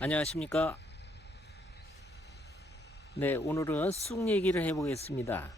안녕하십니까? 네 오늘은 쑥 얘기를 해 보겠습니다.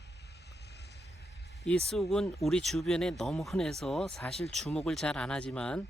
이 쑥은 우리 주변에 너무 흔해서 사실 주목을 잘 안 하지만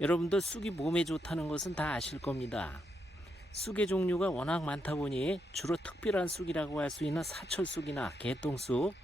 여러분들 쑥이 몸에 좋다는 것은 다 아실 겁니다. 쑥의 종류가 워낙 많다 보니 주로 특별한 쑥이라고 할 수 있는 사철쑥이나 개똥쑥,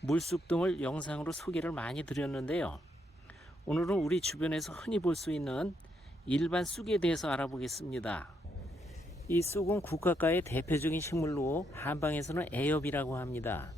물쑥 등을 영상으로 소개를 많이 드렸는데요. 오늘은 우리 주변에서 흔히 볼 수 있는 일반 쑥에 대해서 알아보겠습니다. 이 쑥은 국화과의 대표적인 식물로 한방에서는 애엽이라고 합니다.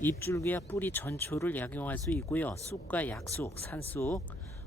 잎줄기와 뿌리 전초를 약용할 수 있고요. 쑥과 약쑥, 산쑥,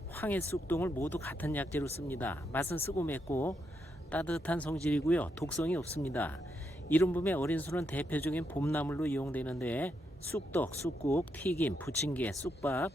황해쑥 등을 모두 같은 약재로 씁니다. 맛은 쓰고 맵고 따뜻한 성질이고요. 독성이 없습니다. 이런 봄에 어린 수는 대표적인 봄나물로 이용되는데 쑥떡, 쑥국, 튀김, 부침개, 쑥밥,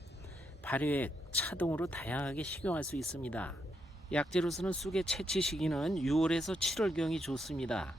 발효액, 차 등으로 다양하게 식용할 수 있습니다. 약재로서는 쑥의 채취 시기는 6월에서 7월경이 좋습니다.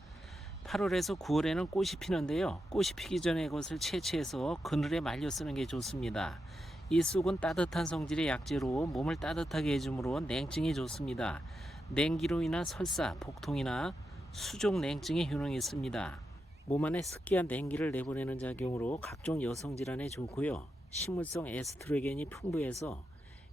8월에서 9월에는 꽃이 피는데요. 꽃이 피기 전에 이것을 채취해서 그늘에 말려 쓰는 게 좋습니다. 이 쑥은 따뜻한 성질의 약재로 몸을 따뜻하게 해주므로 냉증이 좋습니다. 냉기로 인한 설사, 복통이나 수족 냉증에 효능이 있습니다. 몸 안에 습기와 냉기를 내보내는 작용으로 각종 여성 질환에 좋고요. 식물성 에스트로겐이 풍부해서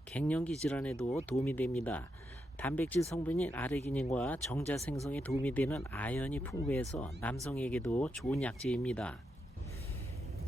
갱년기 질환에도 도움이 됩니다. 단백질 성분인 아르기닌과 정자 생성에 도움이 되는 아연이 풍부해서 남성에게도 좋은 약재입니다.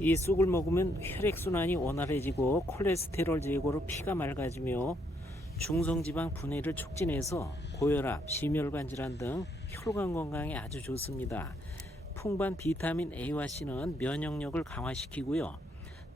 이 쑥을 먹으면 혈액순환이 원활해지고 콜레스테롤 제거로 피가 맑아지며 중성지방 분해를 촉진해서 고혈압, 심혈관 질환 등 혈관 건강에 아주 좋습니다. 풍부한 비타민 A와 C는 면역력을 강화시키고요.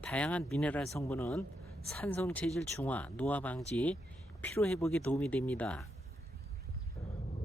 다양한 미네랄 성분은 산성 체질 중화, 노화 방지, 피로 회복에 도움이 됩니다.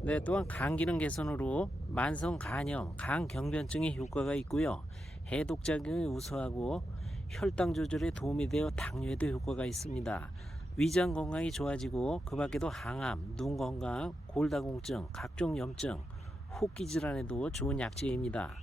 네, 또한 간 기능 개선으로 만성 간염, 간 경변증에 효과가 있고요. 해독 작용이 우수하고 혈당 조절에 도움이 되어 당뇨에도 효과가 있습니다. 위장 건강이 좋아지고 그 밖에도 항암, 눈 건강, 골다공증, 각종 염증, 호흡기 질환에도 좋은 약재입니다.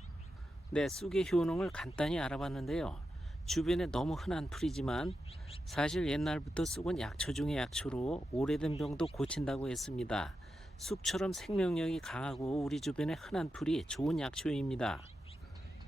네, 쑥의 효능을 간단히 알아봤는데요. 주변에 너무 흔한 풀이지만 사실 옛날부터 쑥은 약초 중의 약초로 오래된 병도 고친다고 했습니다. 쑥처럼 생명력이 강하고 우리 주변에 흔한 풀이 좋은 약초입니다.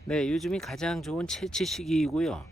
네, 요즘이 가장 좋은 채취 시기이고요.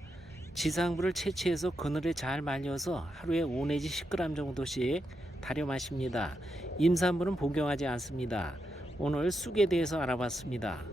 지상부를 채취해서 그늘에 잘 말려서 하루에 5 내지 10g 정도씩 다려 마십니다. 임산부는 복용하지 않습니다. 오늘 쑥에 대해서 알아봤습니다.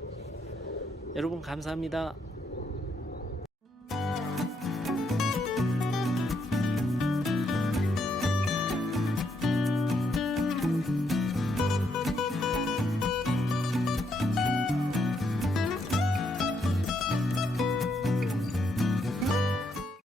여러분 감사합니다.